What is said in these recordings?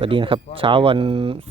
วัสดีนะครับ เช้าวัน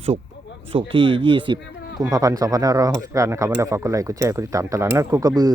ศุกร์ศุกร์ที่ 20 กุมภาพันธ์ 2569 นะครับวันนี้ฝากกดไลค์กดแชร์กดติดตามตลาดนัดโคกระบือ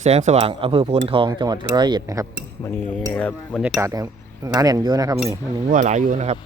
แสงสว่างอำเภอโพนทองจังหวัดร้อยเอ็ดนะครับวันนี้บรรยากาศยังหนาแน่นอยู่นะครับนี่มันงัวหลายอยู่นะครับ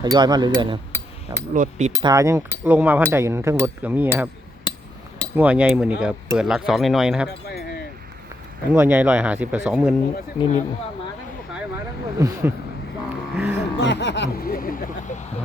ทยอยมาเรื่อยๆนะครับรถติดทายังลงมาพันใดอยู่ทั้งรถก็มีนะครับงัวใหญ่มือนี้ก็เปิดหลักสองน้อยๆนะครับงัวใหญ่ร้อยหาสิบกับสองหมื่นนิดๆ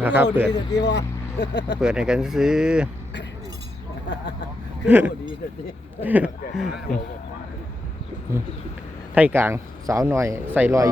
นะครับเปิด เปิดให้กันซื้อไทยกลางสาวหน่อย ใส่รอย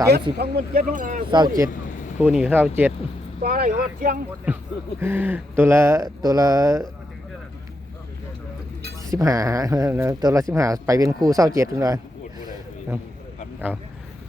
สามสิบทั้งหมดเจ็ดทั้งอาเศร้าเจ็ดคู่นี้เศร้าเจ็ดปลาอะไรวัดเชียงตัวละตัวละสิบห้าตัวละสิบห้าไปเป็นคู่เศร้าเจ็ดเลยเอา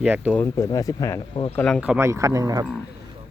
แยกตัวมันเปิดมาสิบห้าเพราะกำลังเข้ามาอีกขั้นหนึ่งนะครับ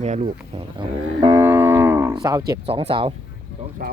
เมียลูกเอาเอาสาวเจ็ดสองสาว สองเสา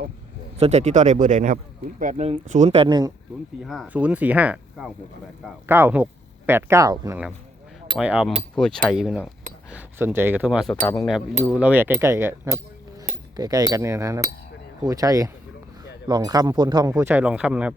สนใจติดต่อได้เบอร์ใดนะครับศูนย์แปดหนึ่งศูนย์แปดหนึ่งศูนย์สี่ห้าศูนย์สี่ห้าเก้าหกแปดเก้าเก้าหกแปดเก้านะครับไว้อำผู้ชัยพี่น้องสนใจก็โทรมาสอบถามบ้างนะครับ อยู่ระแวกใกล้ๆกันนะครับ ใกล้ๆกันเนี่ยนะครับ ผู้ชัยหลองค่ำพนท่องผู้ชัยหลองค่ำนะครับ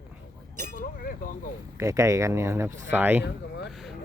ใกล้ๆกันเนี่ยนะครับ สาย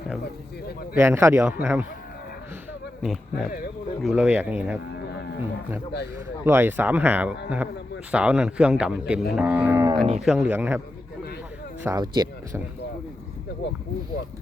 นะครับแลนข้าวเดียวนะครับ นี่นะครับอยู่ระแวกนี่นะครับนะครับรอยสามหานะครับ สาวนั่นเครื่องดำเต็มเลยนะอันนี้เครื่องเหลืองนะครับ สาวเจ็ด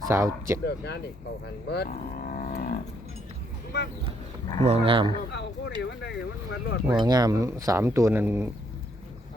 สาวเจ็ดหัวงามหัวงามสามตัวนั้น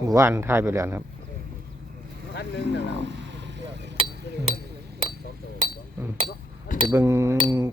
หมู่บ้านทายไปแล้วครับอืม ไปเบิ่ง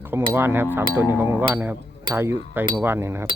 ของหมู่บ้านนะครับสามตัวนี้ของหมู่บ้านนะครับทายอยู่ไปหมู่บ้านเนี่ยนะครับ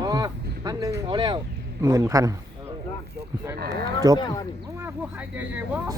พอพันหนึ่งเอาแล้วหมื่นพันจบ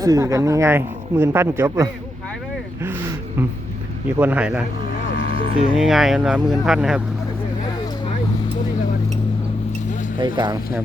ซื้อกันง่ายๆหมื่นพันจบเลยอืมมีคนหายแล้วซื้อง่ายๆกันละหมื่นพันนะครับไทยกลางนะค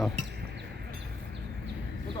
รับ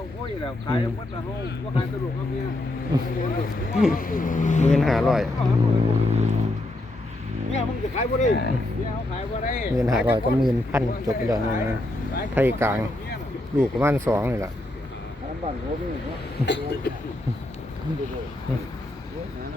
ตัวนี้คุณลูกบาทเนี่ยห้าร้อยเนี่ยเมื่อห้าร้อยเอาไม่ต้องโค้ยแล้วขายวัดละห้องว่าขายตลกครับเนี่ยหมื่นห้าร้อยเนี่ยมึงจะขายบ่ได้เนี่ยเขาขายบ่ได้หมื่นห้าร้อยก็หมื่นพันจบไปแล้วนี่นะไทยกลางลูกประมาณสองนี่แหละบ้านโหนี่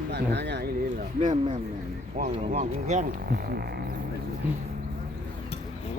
บ้านหาใหญ่ลีเหรอแม่นแม่นแม่นห้องห้องแข้ง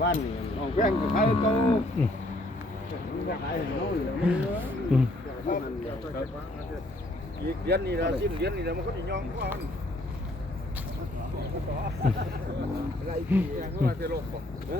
บ้านนี่ห้องแข้งจะขายโตขายน้ อืมอีกเดือนนี้ละสิ้นเดือนนี้ละมันก็จะย่องก่อนอะไรที่เขาจะลบบ่ฮะ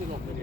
จะลบไปดิ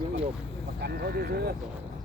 ยุ่งยบประกันเขาซื้อ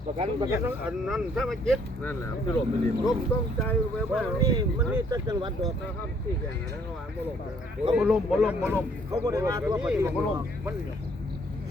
ประกันประกันอันนั้นถ้ามันจิตนั่นแหละจะลบไปดิลมต้องใจไว้ว่านี่มันนี่จังหวัดดอกนะครับที่แข่งนะเขาว่าบ่ลมเขาบ่ลมบ่ลมบ่ลมเขาบ่ได้มาตัวปฏิบัติบ่ลมมัน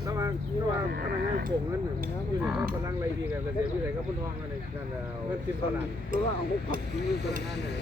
ระหว่างระหว่างพนักงานโกงเงินอยู่นี่เขากำลังไล่พี่กันแต่เดี๋ยวพี่ใส่กับพุ่นทองกันเลยกันแล้วเงินสิบตลาดตัวละเอาหกพันที่พนักงานเนี่ย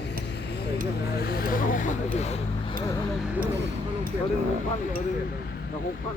ใส่เงินอะไรด้วยเขาหกพันเขาดึงหกพันเขาดึงเราหกพัน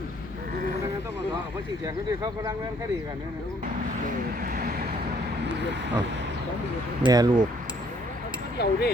พนักงานต้องมาเอาเขาชี้แจงเขาดิเขากำลังเล่นคดีกันเนี่ยเอาแม่ลูกเกี่ยวดิ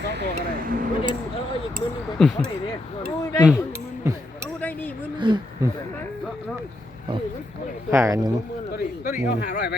เขาตัวกันเลยประเด็นเอออีกมือนึงไปเขาไหนเนี่ยรู้ได้รู้ได้ นี่มือนึงเนาะเนาะค่ากันอยู่ตัวนี้ตัวนี้เอาหาร้อยไป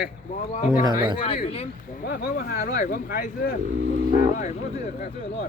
หมื่นห้าร้อยว่าเพราะว่าหาร้อยผมขายเสื้อหาร้อยผมซื้อเสื้อรอด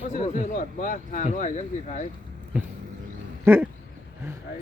ผมซื้อเสื้อรอดว่าหาร้อยยังสิขาย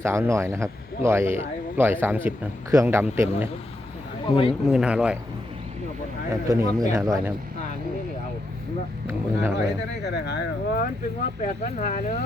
สาวหน่อยนะครับร้อยร้อยสามสิบนะเครื่องดำเต็มเนี่ยหมื่นหมื่นห้าร้อยตัวนี้หมื่นห้าร้อยนะครับ หมื่นห้าร้อยจะได้ก็ได้ขายหรอมันเป็นว่าแปดพันหาเนอะ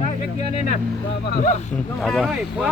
ได้จะเกียร์นี่นะบ้าบ้าบ้าเอาบ่ว่า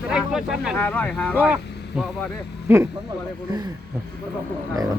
จะได้เงินชั้นหาร้อยหาร้อยบ้าบ้าเด้บ้าบ้าเด้คุณลุงได้ปะ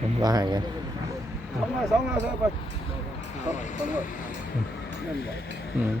ผมว่าให้กันสองร้อยสองร้อยเท่าไปสองร้อยอืม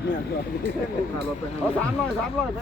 เอาสามร้อยสามร้อยไป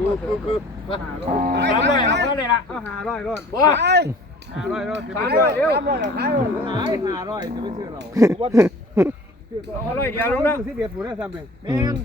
คือคือคือสามร้อยเอาเลยละเอาหาร้อยรถบ่ หาร้อยรถสามร้อยเดียวสามร้อยขายขายหาร้อยจะไม่ซื้อเราเอาร้อยเดียวลงนะสิบเอ็ดผู้ได้ซ้ำเลยแม่น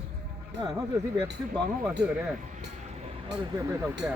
เขาซื้อสิบเอ็ดสิบสองเขาก็ซื้อได้เขาซื้อไปเท่าแก่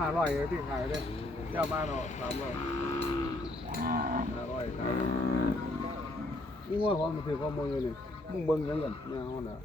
ห้าร้อยที่ขายเลยเจ้าบ้านเราสามร้อยห้าร้อยขายนี่ว่าของมันถือข้อมูลอยู่นี่มึงเบิ่งยังกันเนี่ยเอาน่ะ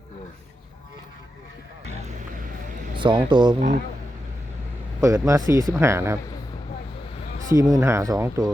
สองตัวมันเปิดมาสี่สิบห้านะครับ สี่หมื่นหาสองตัว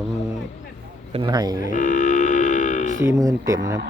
เป็นไห้สี่หมื่นเต็มนะครับ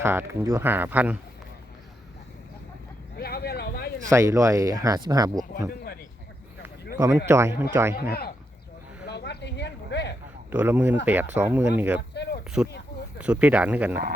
ขาดกันอยู่หาพันใส่รอยหาสิบห้าบวกครับก็มันจอยมันจอยนะครับ ตัวละหมื่นแปดสองหมื่นนี่ก็สุดสุดที่ด่านนี่กันนะ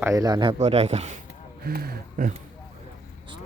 ไปแล้วนะครับว่าได้กัน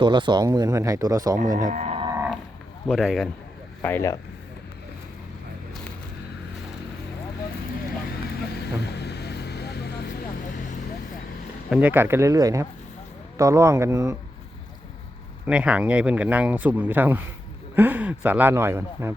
ตัวละสองหมื่นเพื่อนให้ตัวละสองหมื่นครับ ว่ได้กัน ไปแล้วบรรยากาศกันเรื่อยๆนะครับ ต่อร่องกัน ในห่างใหญ่เพิ่อนกันนั่งสุ่มอยู่ทั้งสาราหน่อยก่อนนะครับ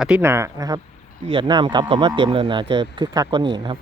อาทิตย์หน้านะครับเวียดนามกลับก็มาเต็มเลยนะจะคึกคักกว่านี้นะครับ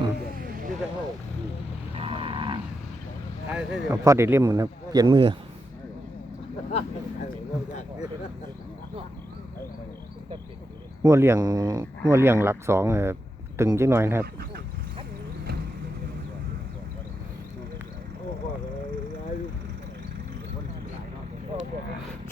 อ เอาพ่อเด็ดเล่มนะครับเปลี่ยนมืองัวเลี้ยงงัวเลี้ยงหลักสองเออตึงจังหน่อยนะครับ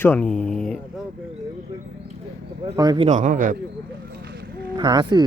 ช่วงนี้พ่อแม่พี่น้องเขากับหาซื้อ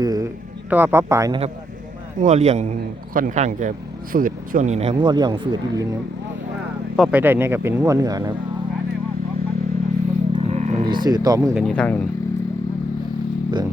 ตัวปลาปลายนะครับงัวเลี้ยงค่อนข้างจะ ฝืดช่วงนี้นะครับงัวเลี้ยงฝืดดีนะครับก็ไปได้เนี่ยก็เป็นงัวเหนือนะครับมันดีซื้อต่อมือกันอยู่ทางนั้นเบิ่ง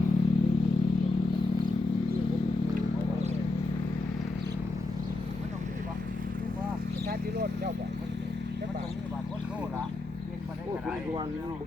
โอ้คุณกวนบุก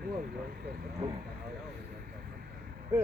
เหงาคุณเคยบุกเหงานม่มันขายแล้วสองหมื่นเดียวอึ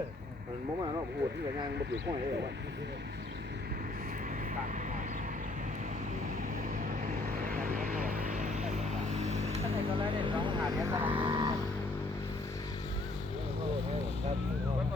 ด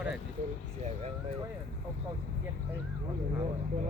เออมันม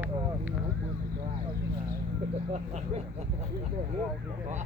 องมาเนาะปวดที่งานบุกอยู่ข้างเลยว่า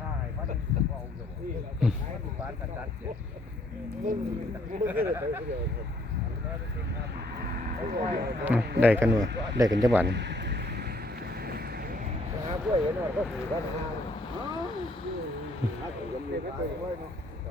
อืมได้กันวะได้กันจังหวัด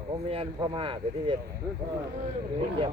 โมเมียนพม่าแต่ที่เด็ดเดียว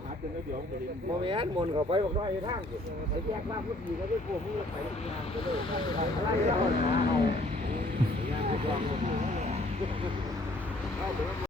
โมเมียนมนเขาไปบอกว่าไอ้ทางไอ้แยกว่าพุทธีแล้วไปพวกมึงไปงานไปเลยอะไรเอาเอา